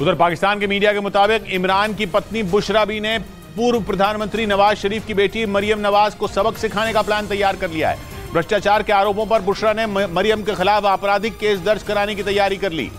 उधर पाकिस्तान के मीडिया के मुताबिक इमरान की पत्नी बुशरा बी ने पूर्व प्रधानमंत्री नवाज़ शरीफ की बेटी मरियम नवाज़ को सबक सिखाने का प्लान तैयार कर लिया है। भ्रष्टाचार के आरोपों पर बुशरा ने मरियम के खिलाफ आपराधिक केस दर्ज कराने की तैयारी कर ली।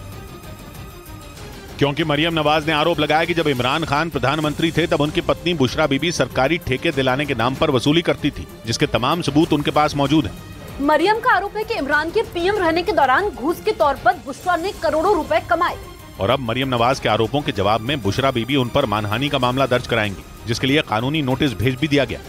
क्योंकि मरियम नवाज़ ने आरोप लगाया कि जब इमरान खान प्रधानमंत्री थे, तब उनकी पत्नी बुशरा बीबी सरकारी ठेके दिलाने के नाम पर वसूली करती थी, जिसके तमाम सबूत उनके पास मौजूद हैं। मरियम का आरोप है कि इमरान के पीएम रहने के दौरान घूस के तौर पर बुशरा ने करोड़ों रुपए कमाए। और अब मरियम नवाज़ के आरोपों के जवाब में बुशरा बीबी उन पर मानहानि का मामला दर्ज कराएँगी जिसके लिए कानूनी नोटिस भेज भी दिया गया।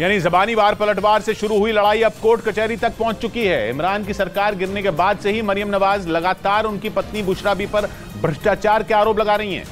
यानी जबानी वार पलटवार से शुरू हुई लड़ाई अब कोर्ट कचहरी तक पहुँच चुकी है। इमरान की सरकार गिरने के बाद से ही मरियम नवाज़ लगातार उनकी पत्नी बुशरा बी पर भ्रष्टाचार के आरोप लगा रही हैं।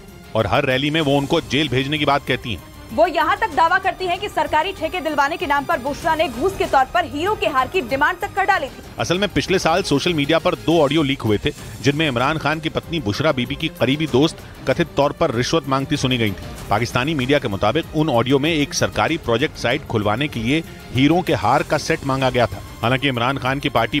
और हर रैली में वो उनको जेल भेजने की बात कहती हैं। वो यहाँ तक दावा करती है कि सरकारी ठेके दिलवाने के नाम पर बुशरा ने घूस के तौर पर हीरो के हार की डिमांड तक कर डाली थी। असल में पिछले साल सोशल मीडिया पर दो ऑडियो लीक हुए थे, जिनमें इमरान खान की पत्नी बुशरा बीबी की करीबी दोस्त कथित तौर पर रिश्वत मांगती सुनी गई थी। पाकिस्तानी मीडिया के मुताबिक उन ऑडियो में एक सरकारी प्रोजेक्ट साइट खुलवाने के लिए हीरो के हार का सेट मांगा गया था। हालाँकि इमरान खान की पार्टी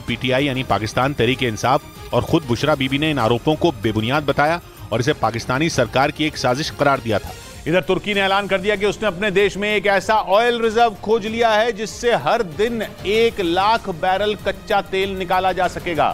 पीटीआई यानी पाकिस्तान तहरीक इंसाफ और खुद बुशरा बीबी ने इन आरोपों को बेबुनियाद बताया और इसे पाकिस्तानी सरकार की एक साजिश करार दिया था। इधर तुर्की ने ऐलान कर दिया कि उसने अपने देश में एक ऐसा ऑयल रिज़र्व खोज लिया है जिससे हर दिन एक लाख बैरल कच्चा तेल निकाला जा सकेगा।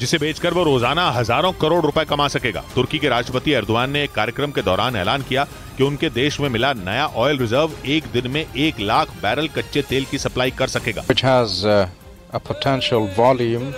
जिसे बेचकर वो रोज़ाना हज़ारों करोड़ रुपए कमा सकेगा। तुर्की के राष्ट्रपति एर्दोआन ने एक कार्यक्रम के दौरान ऐलान किया कि उनके देश में मिला नया ऑयल रिज़र्व एक दिन में एक लाख बैरल कच्चे तेल की सप्लाई कर सकेगा। Which has uh, a potential volume,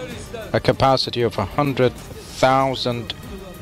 a capacity of 100,000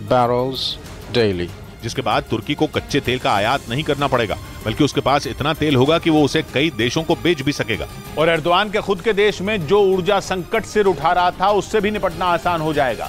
barrels daily. जिसके बाद तुर्की को कच्चे तेल का आयात नहीं करना पड़ेगा बल्कि उसके पास इतना तेल होगा कि वो उसे कई देशों को बेच भी सकेगा। और एर्दोआन के खुद के देश में जो ऊर्जा संकट सिर उठा रहा था उससे भी निपटना आसान हो जाएगा।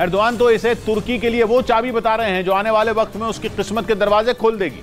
एर्दोआन तो इसे तुर्की के लिए वो चाबी बता रहे हैं जो आने वाले वक्त में उसकी किस्मत के दरवाजे खोल देगी।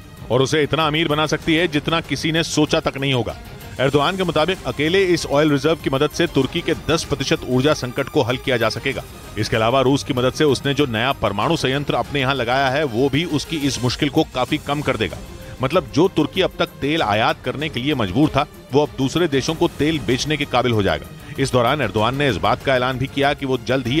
और उसे इतना अमीर बना सकती है जितना किसी ने सोचा तक नहीं होगा। एर्दोआन के मुताबिक अकेले इस ऑयल रिज़र्व की मदद से तुर्की के 10 प्रतिशत ऊर्जा संकट को हल किया जा सकेगा। इसके अलावा रूस की मदद से उसने जो नया परमाणु संयंत्र अपने यहाँ लगाया है, वो भी उसकी इस मुश्किल को काफ़ी कम कर देगा। मतलब जो तुर्की अब तक तेल आयात करने के लिए मजबूर था, वो अब दूसरे देशों को तेल बेचने के काबिल हो जाएगा। इस दौरान एर्दोआन ने इस बात का ऐलान भी किया कि वो जल्द ही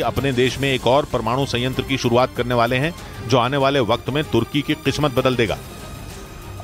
अपने देश में एक और परमाणु संयंत्र की शुरुआत करने वाले हैं, जो आने वाले वक्त में तुर्की की किस्मत बदल देगा।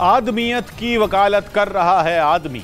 आदमियत की वकालत कर रहा है आदमी।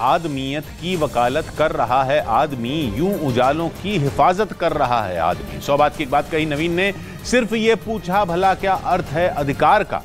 आदमियत की वकालत कर रहा है आदमी, यूँ उजालों की हिफाजत कर रहा है आदमी। सौ बात की एक बात कही नवीन ने, सिर्फ़ ये पूछा भला क्या अर्थ है अधिकार का?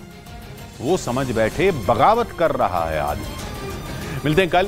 वो समझ बैठे बगावत कर रहा है आदमी। मिलते हैं कल,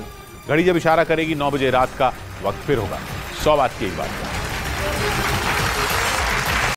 घड़ी जब इशारा करेगी नौ बजे रात का, वक्त फिर होगा। सौ बात की एक बात